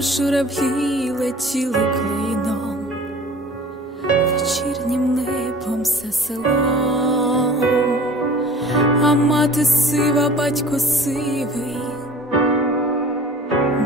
журавлі летіли клином, вечірнім небом за селом, а мати сива, батько сивий,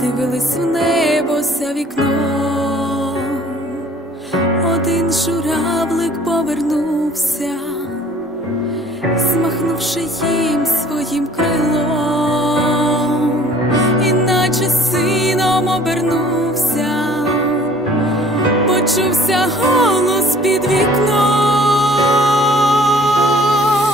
дивились в небо за вікном, один журавлик повернувся, змахнувши почувся голос під вікном.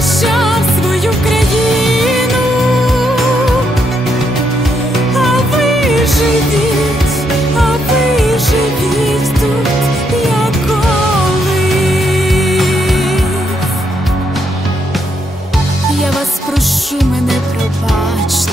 Захищав свою країну, а ви живіть, а ви тут, як. Я вас прошу, мене пробачте,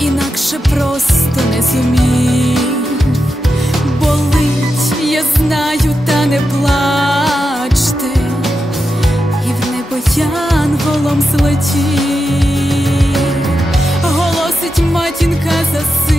інакше просто не зумів. Злетів, голосить матінка за сином,